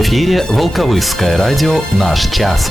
Эфире Волковысское радио «Наш час».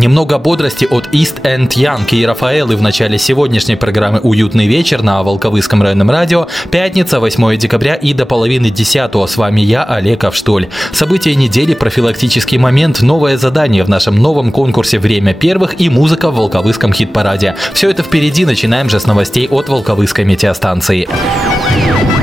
Немного бодрости от East End Янки и Рафаэлы в начале сегодняшней программы «Уютный вечер» на Волковыском районном радио. Пятница, 8 декабря и до половины 10 С вами я, Олег Авштоль. События недели, профилактический момент, новое задание в нашем новом конкурсе «Время первых» и музыка в Волковыском хит-параде. Все это впереди, начинаем же с новостей от Волковыской метеостанции.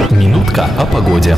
Минутка о погоде.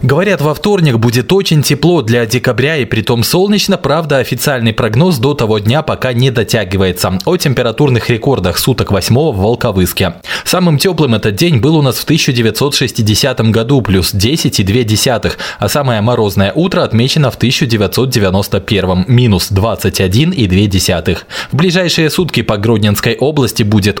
Говорят, во вторник будет очень тепло для декабря и притом солнечно, правда официальный прогноз до того дня пока не дотягивается. О температурных рекордах суток 8 в Волковыске. Самым теплым этот день был у нас в 1960 году, плюс 10,2, а самое морозное утро отмечено в 1991, минус 21,2. В ближайшие сутки по Гродненской области будет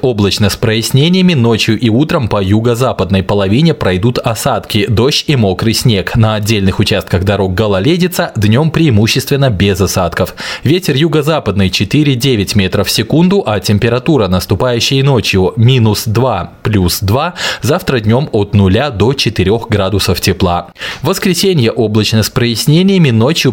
облачно с прояснениями, ночью и утром по юго-западной половине пройдут осадки, дождь и мокрый снег снег. На отдельных участках дорог гололедица, днем преимущественно без осадков. Ветер юго-западный 4-9 метров в секунду, а температура наступающей ночью минус 2 плюс 2, завтра днем от 0 до 4 градусов тепла. Воскресенье облачно с прояснениями, ночью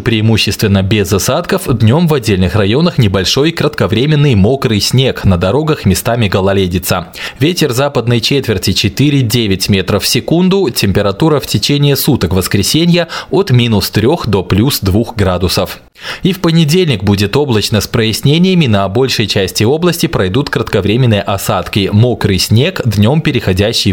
преимущественно без осадков, днем в отдельных районах небольшой кратковременный мокрый снег, на дорогах местами гололедица. Ветер западной четверти 4-9 метров в секунду, температура в течение суток суток воскресенья от минус 3 до плюс 2 градусов. И в понедельник будет облачно с прояснениями, на большей части области пройдут кратковременные осадки, мокрый снег, днем переходящий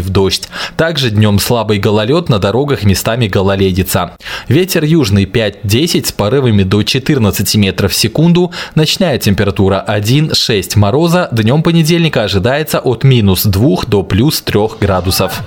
в дождь. Также днем слабый гололед на дорогах местами гололедица. Ветер южный 5-10 с порывами до 14 метров в секунду, ночная температура 1-6 мороза, днем понедельника ожидается от минус 2 до плюс 3 градусов.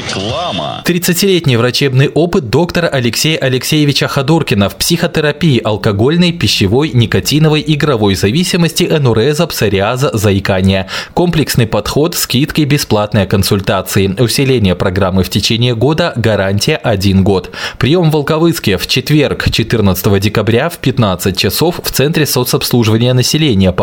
Реклама. 30-летний врачебный опыт доктора Алексея Алексеевича Ходоркина в психотерапии алкогольной, пищевой, никотиновой, игровой зависимости, энуреза, псориаза, заикания. Комплексный подход, скидки, бесплатные консультации. Усиление программы в течение года, гарантия 1 год. Прием в Волковыске в четверг, 14 декабря в 15 часов в Центре соцобслуживания населения по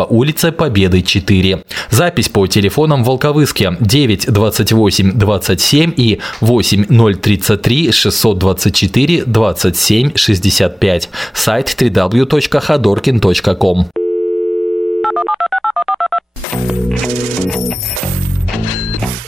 улице Победы 4. Запись по телефонам Волковыске 9 28 27 и 8033 624 27 65. Сайт www.hodorkin.com.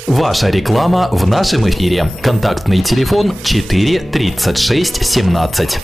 Ваша реклама в нашем эфире. Контактный телефон 4 36 17.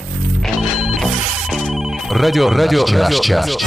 Радио, радио, радио, час.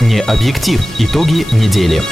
Не объектив. Итоги недели.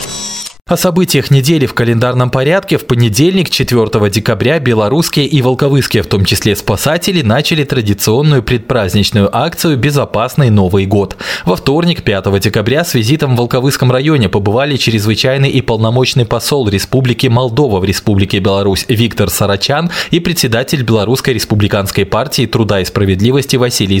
О событиях недели в календарном порядке в понедельник, 4 декабря, белорусские и волковыские, в том числе спасатели, начали традиционную предпраздничную акцию «Безопасный Новый год». Во вторник, 5 декабря, с визитом в Волковыском районе побывали чрезвычайный и полномочный посол Республики Молдова в Республике Беларусь Виктор Сарачан и председатель Белорусской республиканской партии труда и справедливости Василий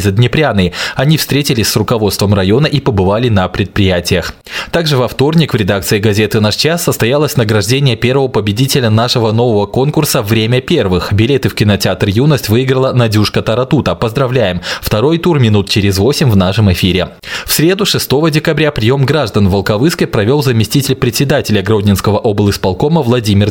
Заднепряный. Они встретились с руководством района и побывали на предприятиях. Также во вторник в редакции газеты «Наш час» состоялось награждение первого победителя нашего нового конкурса «Время первых». Билеты в кинотеатр «Юность» выиграла Надюшка Таратута. Поздравляем! Второй тур минут через 8 в нашем эфире. В среду, 6 декабря, прием граждан в Волковыске провел заместитель председателя Гродненского облисполкома Владимир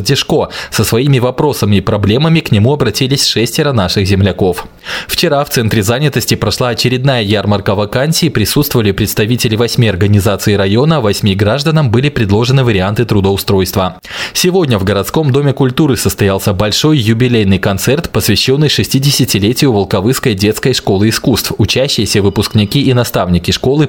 Дешко. Со своими вопросами и проблемами к нему обратились шестеро наших земляков. Вчера в Центре занятости прошла очередная ярмарка вакансий. Присутствовали представители восьми организаций района, восьми гражданам были предложены варианты трудоустройства. Сегодня в городском доме культуры состоялся большой юбилейный концерт, посвященный 60-летию Волковыской детской школы искусств. Учащиеся выпускники и наставники школы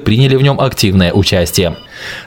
приняли в нем активное участие.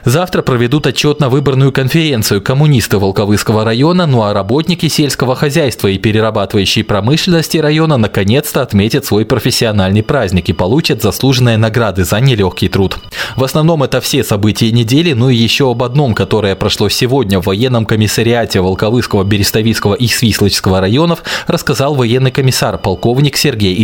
Завтра проведут отчетно-выборную конференцию коммунисты Волковыского района, ну а работники сельского хозяйства и перерабатывающей промышленности района наконец-то отметят свой профессиональный праздник и получат заслуженные награды за нелегкий труд. В основном это все события недели, ну и еще об одном, которое прошло сегодня в военном комиссариате Волковыского, Берестовицкого и Свислочского районов, рассказал военный комиссар полковник Сергей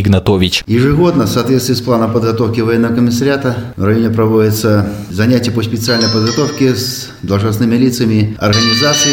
Игнатович. Ежегодно в соответствии с планом подготовки военного комиссариата в районе проводятся занятия по специальной подготовке с должностными лицами организаций,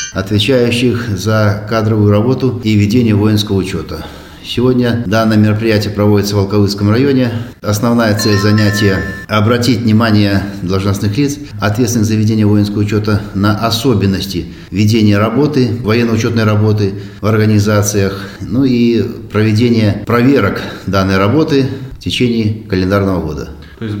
отвечающих за кадровую работу и ведение воинского учета. Сегодня данное мероприятие проводится в Волковыском районе. Основная цель занятия – обратить внимание должностных лиц, ответственных за ведение воинского учета, на особенности ведения работы, военно-учетной работы в организациях, ну и проведение проверок данной работы в течение календарного года. То есть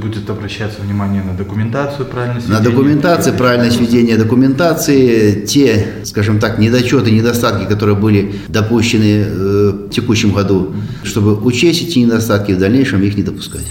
будет обращаться внимание на документацию, правильность На документацию, правильность ведения документации, те, скажем так, недочеты, недостатки, которые были допущены э, в текущем году, чтобы учесть эти недостатки в дальнейшем их не допускать.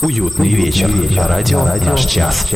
Уютный вечер. Радио, радио, наш час.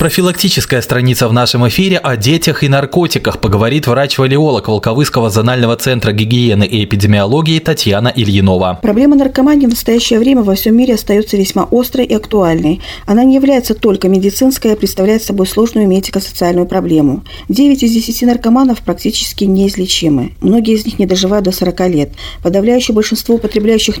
Профилактическая страница в нашем эфире о детях и наркотиках поговорит врач-валиолог Волковыского зонального центра гигиены и эпидемиологии Татьяна Ильинова. Проблема наркомании в настоящее время во всем мире остается весьма острой и актуальной. Она не является только медицинской, а представляет собой сложную медико-социальную проблему. 9 из 10 наркоманов практически неизлечимы. Многие из них не доживают до 40 лет. Подавляющее большинство употребляющих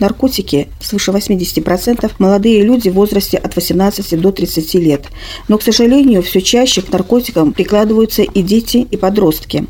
наркотики, свыше 80%, молодые люди в возрасте от 18 до 30 лет. Но, к сожалению, сожалению, все чаще к наркотикам прикладываются и дети, и подростки.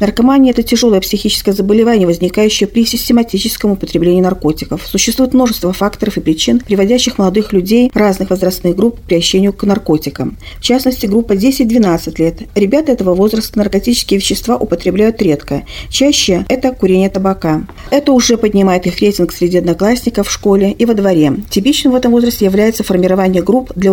Наркомания – это тяжелое психическое заболевание, возникающее при систематическом употреблении наркотиков. Существует множество факторов и причин, приводящих молодых людей разных возрастных групп к приобщению к наркотикам. В частности, группа 10-12 лет. Ребята этого возраста наркотические вещества употребляют редко. Чаще это курение табака. Это уже поднимает их рейтинг среди одноклассников в школе и во дворе. Типичным в этом возрасте является формирование групп для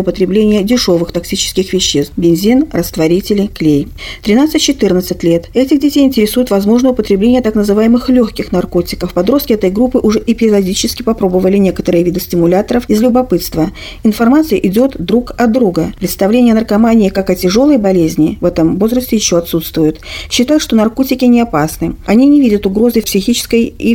употребления дешевых токсических взрывчатых веществ – бензин, растворители, клей. 13-14 лет. Этих детей интересует возможное употребление так называемых легких наркотиков. Подростки этой группы уже эпизодически попробовали некоторые виды стимуляторов из любопытства. Информация идет друг от друга. Представление о наркомании как о тяжелой болезни в этом возрасте еще отсутствует. Считают, что наркотики не опасны. Они не видят угрозы психической и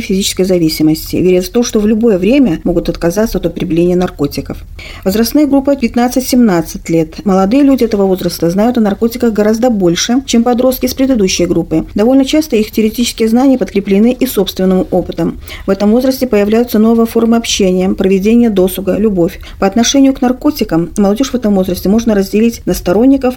физической зависимости, верят в то, что в любое время могут отказаться от употребления наркотиков. Возрастная группа 15-17 лет. Молодые люди этого возраста знают о наркотиках гораздо больше, чем подростки из предыдущей группы. Довольно часто их теоретические знания подкреплены и собственным опытом. В этом возрасте появляются новые формы общения, проведение досуга, любовь. По отношению к наркотикам молодежь в этом возрасте можно разделить на сторонников,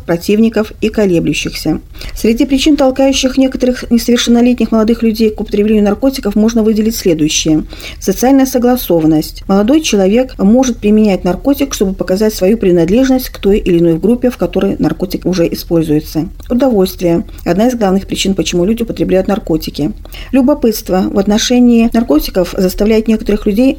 противников и колеблющихся. Среди причин, толкающих некоторых несовершеннолетних молодых людей к употреблению наркотиков, можно выделить следующее. Социальная согласованность. Молодой человек может применять наркотик, чтобы показать свою принадлежность к той или иной группе, в которой наркотик уже используется. Удовольствие. Одна из главных причин, почему люди употребляют наркотики. Любопытство в отношении наркотиков заставляет некоторых людей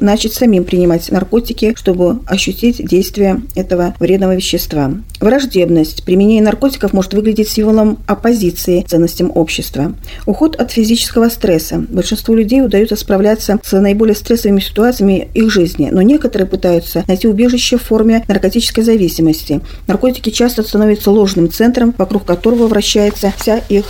начать самим принимать наркотики, чтобы ощутить действие этого вредного вещества. Враждебность. Применение наркотиков может выглядеть символом оппозиции ценностям общества. Уход от физического стресса. Большинству людей удается справляться с наиболее стрессовыми ситуациями их жизни, но некоторые пытаются найти убежище в форме наркотической зависимости. Наркотики часто становятся ложным центром, вокруг которого вращается вся их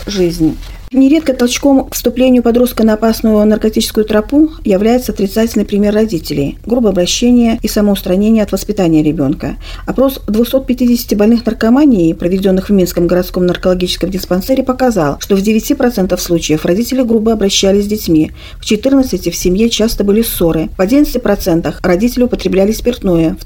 жизнь. Нередко толчком к вступлению подростка на опасную наркотическую тропу является отрицательный пример родителей, грубое обращение и самоустранение от воспитания ребенка. Опрос 250 больных наркоманией, проведенных в Минском городском наркологическом диспансере, показал, что в 9% случаев родители грубо обращались с детьми, в 14% в семье часто были ссоры, в 11% родители употребляли спиртное, в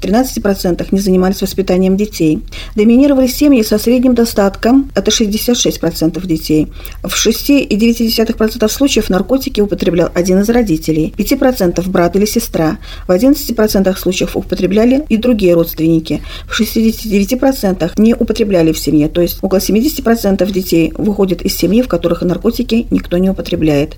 13% не занимались воспитанием детей. Доминировали семьи со средним достатком, это 66% детей, в 6 6,9% случаев наркотики употреблял один из родителей, 5% брат или сестра, в 11% случаев употребляли и другие родственники, в 69% не употребляли в семье, то есть около 70% детей выходят из семьи, в которых наркотики никто не употребляет.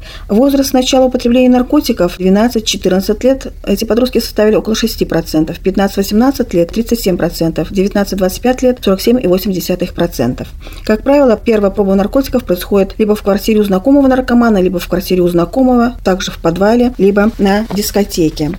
Возраст начала употребления наркотиков 12-14 лет, эти подростки составили около 6%, 15-18 лет 37%, 19-25 лет 47,8%. Как правило, первая проба наркотиков происходит либо в квартире у знакомого наркомана, либо в квартире у знакомого, также в подвале, либо на дискотеке.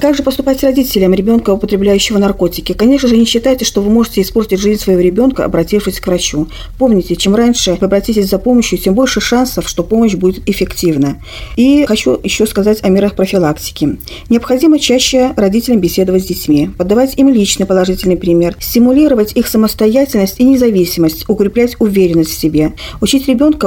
Как же поступать с родителям ребенка, употребляющего наркотики? Конечно же, не считайте, что вы можете испортить жизнь своего ребенка, обратившись к врачу. Помните, чем раньше вы обратитесь за помощью, тем больше шансов, что помощь будет эффективна. И хочу еще сказать о мерах профилактики. Необходимо чаще родителям беседовать с детьми, подавать им личный положительный пример, стимулировать их самостоятельность и независимость, укреплять уверенность в себе, учить ребенка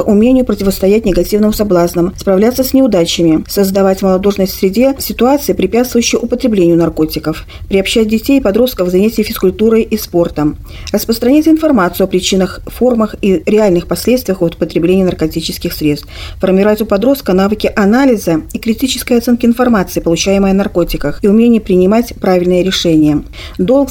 умению противостоять негативным соблазнам, справляться с неудачами, создавать в молодежной среде ситуации, препятствующие употреблению наркотиков, приобщать детей и подростков к занятиям физкультурой и спортом, распространять информацию о причинах, формах и реальных последствиях от употребления наркотических средств, формировать у подростка навыки анализа и критической оценки информации, получаемой о наркотиках, и умение принимать правильные решения. Долг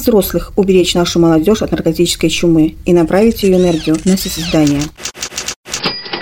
взрослых – уберечь нашу молодежь от наркотической чумы и направить ее энергию на созидание.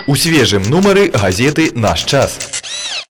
У свежем номеры газеты «Наш час».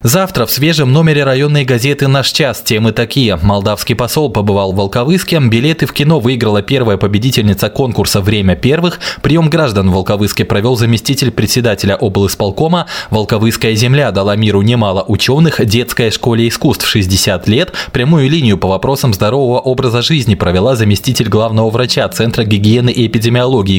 Завтра в свежем номере районной газеты «Наш час» темы такие. Молдавский посол побывал в Волковыске, билеты в кино выиграла первая победительница конкурса «Время первых», прием граждан в Волковыске провел заместитель председателя облсполкома, Волковыская земля дала миру немало ученых, детская школе искусств 60 лет, прямую линию по вопросам здорового образа жизни провела заместитель главного врача Центра гигиены и эпидемиологии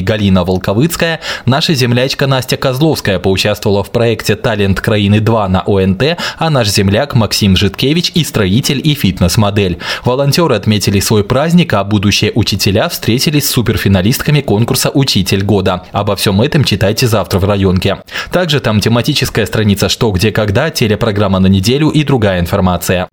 Галина Волковыцкая, наша землячка Настя Козловская поучаствовала в проекте «Талент краины 2» на ОНТ, а наш земляк Максим Житкевич и строитель и фитнес-модель. Волонтеры отметили свой праздник, а будущие учителя встретились с суперфиналистками конкурса «Учитель года». Обо всем этом читайте завтра в районке. Также там тематическая страница «Что, где, когда», телепрограмма на неделю и другая информация.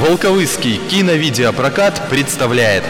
Волковыский киновидеопрокат представляет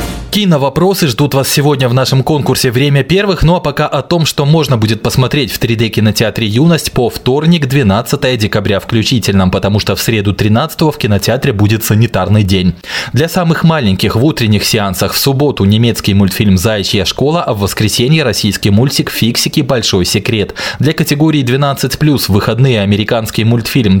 Киновопросы ждут вас сегодня в нашем конкурсе «Время первых», ну а пока о том, что можно будет посмотреть в 3D кинотеатре «Юность» по вторник, 12 декабря включительно, потому что в среду 13 в кинотеатре будет санитарный день. Для самых маленьких в утренних сеансах в субботу немецкий мультфильм «Заячья школа», а в воскресенье российский мультик «Фиксики. Большой секрет». Для категории 12+, в выходные американский мультфильм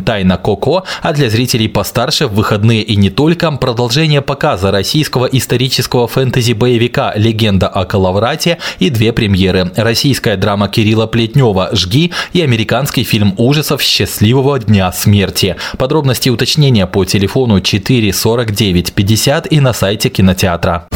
«Тайна Коко», а для зрителей постарше в выходные и не только продолжение показа российского исторического фэнтези фэнтези-боевика «Легенда о Калаврате» и две премьеры – российская драма Кирилла Плетнева «Жги» и американский фильм ужасов «Счастливого дня смерти». Подробности и уточнения по телефону 4 49 50 и на сайте кинотеатра.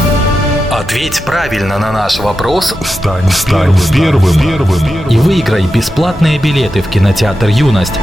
Ответь правильно на наш вопрос. Стань, стань первым, первым, первым. И выиграй бесплатные билеты в кинотеатр «Юность».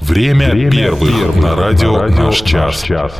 Время, Время первых, первых на радио, на радио «Наш час». час.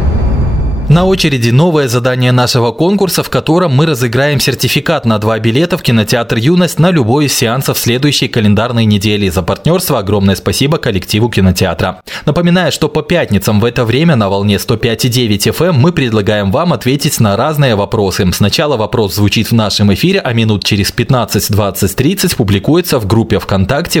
На очереди новое задание нашего конкурса, в котором мы разыграем сертификат на два билета в кинотеатр «Юность» на любой из сеансов следующей календарной недели. За партнерство огромное спасибо коллективу кинотеатра. Напоминаю, что по пятницам в это время на волне 105,9 FM мы предлагаем вам ответить на разные вопросы. Сначала вопрос звучит в нашем эфире, а минут через 15, 20, 30 публикуется в группе ВКонтакте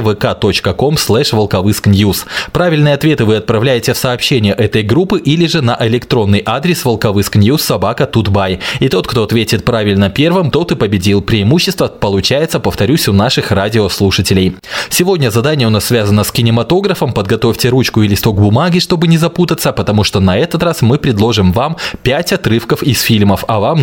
vk.com slash Правильные ответы вы отправляете в сообщение этой группы или же на электронный адрес Volkovysk News собака tut.by. И тот, кто ответит правильно первым, тот и победил. Преимущество получается, повторюсь, у наших радиослушателей. Сегодня задание у нас связано с кинематографом. Подготовьте ручку и листок бумаги, чтобы не запутаться, потому что на этот раз мы предложим вам 5 отрывков из фильмов, а вам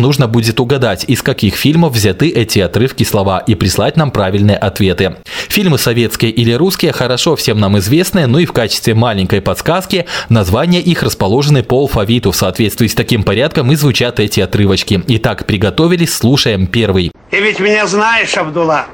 нужно будет угадать, из каких фильмов взяты эти отрывки слова и прислать нам правильные ответы. Фильмы советские или русские хорошо всем нам известны, но и в качестве маленькой подсказки названия их расположены по алфавиту в соответствии с таким порядком и звучат эти отрывочки. Итак, приготовились, слушаем первый. Ты ведь меня знаешь, Абдулла.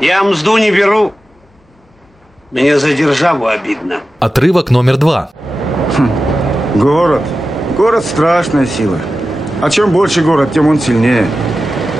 Я мзду не беру. Мне за державу обидно. Отрывок номер два. Хм. Город. Город страшная сила. А чем больше город, тем он сильнее.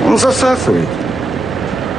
Он засасывает.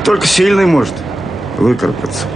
Только сильный может выкарабкаться.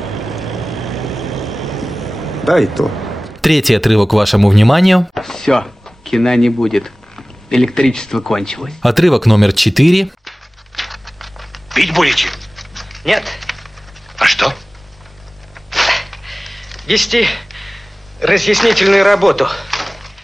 Да и то. Третий отрывок вашему вниманию. Все, кино не будет. Электричество кончилось. Отрывок номер четыре. Пить будете? Нет. А что? Вести разъяснительную работу.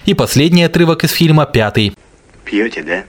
И последний отрывок из фильма «Пятый». Пьете, да?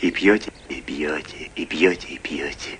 И пьете, и пьете, и пьете, и пьете.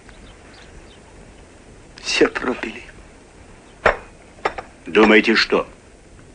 Все пропили. Думаете, что?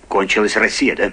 Кончилась Россия, да?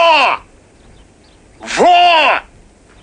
Во! Во!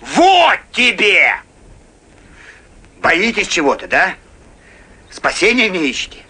Вот тебе! Боитесь чего-то, да? Спасения не ищете?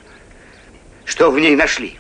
Что в ней нашли?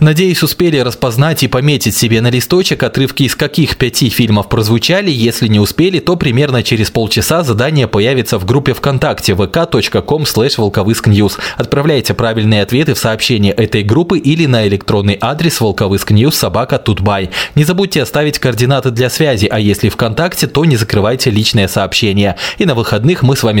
Надеюсь, успели распознать и пометить себе на листочек отрывки из каких пяти фильмов прозвучали. Если не успели, то примерно через полчаса задание появится в группе ВКонтакте vk.com волковыскньюз. Отправляйте правильные ответы в сообщение этой группы или на электронный адрес волковыскньюз собака тутбай. Не забудьте оставить координаты для связи, а если ВКонтакте, то не закрывайте личное сообщение. И на выходных мы с вами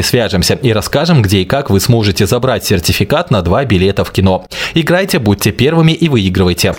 свяжемся и расскажем, где и как вы сможете забрать сертификат на два билета в кино. Играйте, будьте первыми и выигрывайте выигрывайте.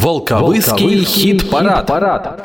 Волковыский хит-парад.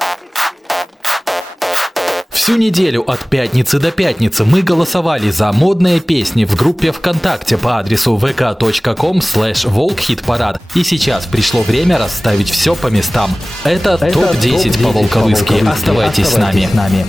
Всю неделю от пятницы до пятницы мы голосовали за модные песни в группе ВКонтакте по адресу vk.com slash волкхитпарад. И сейчас пришло время расставить все по местам. Это, Это топ-10 топ по волковыски. Оставайтесь, Оставайтесь с нами. С нами.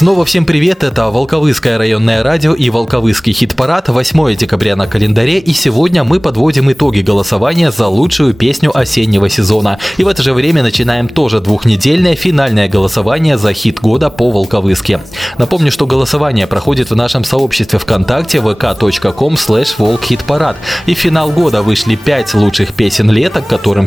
Снова всем привет, это Волковыское районное радио и Волковыский хит-парад, 8 декабря на календаре, и сегодня мы подводим итоги голосования за лучшую песню осеннего сезона. И в это же время начинаем тоже двухнедельное финальное голосование за хит года по Волковыске. Напомню, что голосование проходит в нашем сообществе ВКонтакте vk.com slash волкхитпарад. И в финал года вышли 5 лучших песен лета, к которым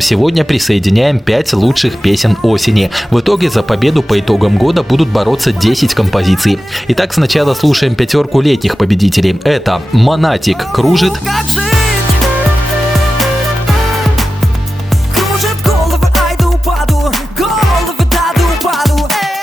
сегодня присоединяем 5 лучших песен осени. В итоге за победу по итогам года будут бороться 10 композиций композиций. Итак, сначала слушаем пятерку летних победителей. Это «Монатик» кружит.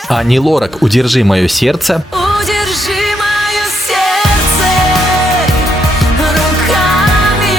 Ани Лорак «Удержи мое сердце». Удержи мое сердце руками.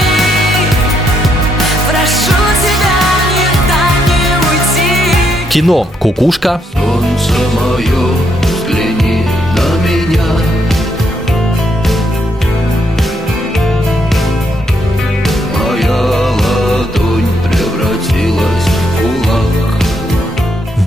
Прошу тебя, не дай мне уйти. Кино «Кукушка». Солнце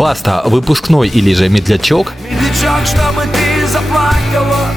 Баста, выпускной или же медлячок? Медлячок, чтобы ты заплакала.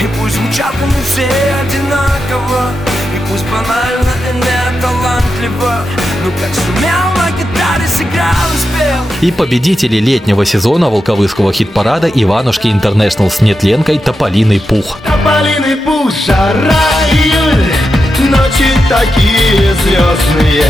И пусть звучат они все одинаково. И пусть банально и не талантливо Ну как сумел на гитаре сыграл и спел И победители летнего сезона волковыского хит-парада Иванушки Интернешнл с Нетленкой Тополиный пух. Тополиный пух, жара июль Ночи такие звездные.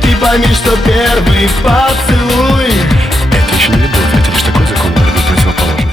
Ты пойми, что первый поцелуй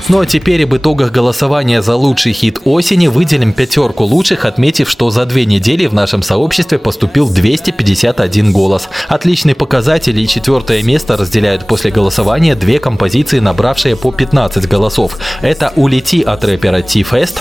Ну а теперь об итогах голосования за лучший хит осени выделим пятерку лучших, отметив, что за две недели в нашем сообществе поступил 251 голос. Отличный показатель и четвертое место разделяют после голосования две композиции, набравшие по 15 голосов. Это «Улети» от рэпера T-Fest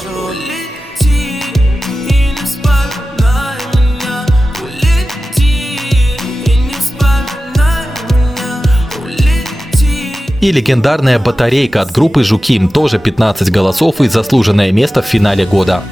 и легендарная «Батарейка» от группы «Жуки». Тоже 15 голосов и заслуженное место в финале года.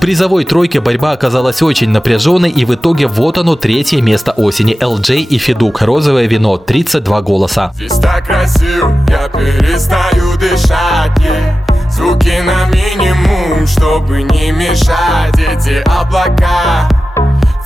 Призовой тройке борьба оказалась очень напряженной, и в итоге вот оно третье место осени. LJ и Федук. Розовое вино. 32 голоса. Здесь так красиво, я перестаю дышать yeah. Звуки на минимум, чтобы не мешать Эти облака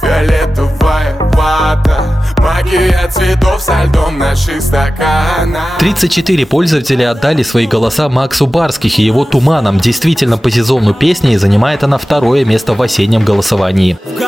Фиолетовая вата Магия цветов со льдом наших стаканах 34 пользователя отдали свои голоса Максу Барских и его «Туманам». Действительно по сезону песни занимает она второе место в осеннем голосовании. В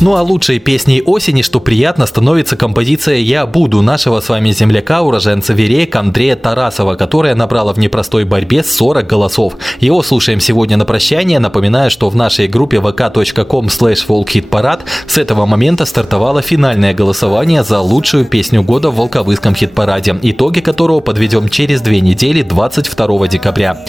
Ну а лучшей песней осени, что приятно, становится композиция «Я буду» нашего с вами земляка, уроженца Вереек Андрея Тарасова, которая набрала в непростой борьбе 40 голосов. Его слушаем сегодня на прощание. Напоминаю, что в нашей группе vk.com slash волкхитпарад с этого момента стартовало финальное голосование за лучшую песню года в Волковыском хит-параде, итоги которого подведем через две недели 22 декабря.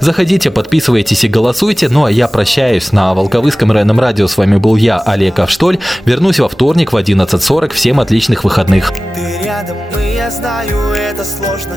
Заходите, подписывайтесь и голосуйте. Ну а я прощаюсь. На Волковыском районном радио с вами был я, Олег Авштоль. Вернусь во вторник в 11.40. Всем отличных выходных. Ты рядом, и я знаю, это сложно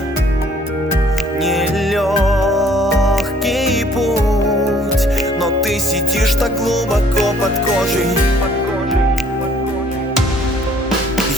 Нелегкий путь Но ты сидишь так глубоко под кожей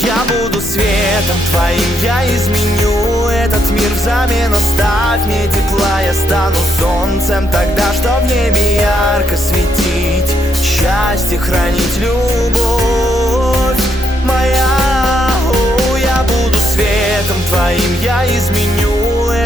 Я буду светом твоим, я изменю этот мир взамен Оставь мне тепла, я стану солнцем Тогда, что в небе ярко светить Счастье хранить любовь. Моя О, Я буду светом твоим, я изменю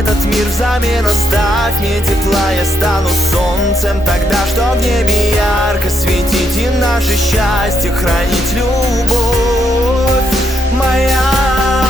этот мир взамен Оставь мне тепла, я стану солнцем Тогда, что в небе ярко светить. И наше счастье хранить любовь. Моя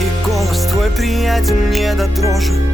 И голос твой приятен мне до дрожи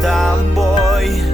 Тобой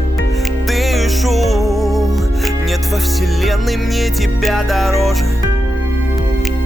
дышу Нет во вселенной мне тебя дороже.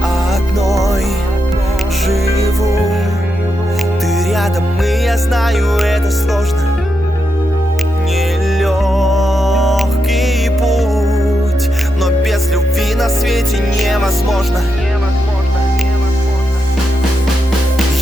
Одной живу. Ты рядом, и я знаю, это сложно. Нелегкий путь Но без любви на свете невозможно.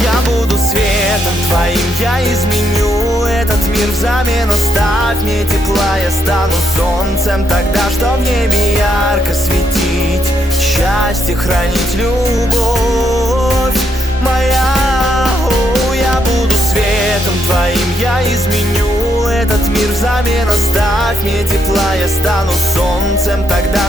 Я буду светом твоим, я изменю этот мир взамен Оставь мне тепла, я стану солнцем. Тогда, что в небе ярко светить? Счастье хранить любовь моя. О, Я буду светом твоим, я изменю этот мир взамен Оставь мне тепла, я стану солнцем. Тогда,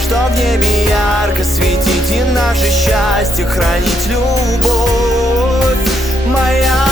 что в небе ярко светить? И наше счастье хранить любовь моя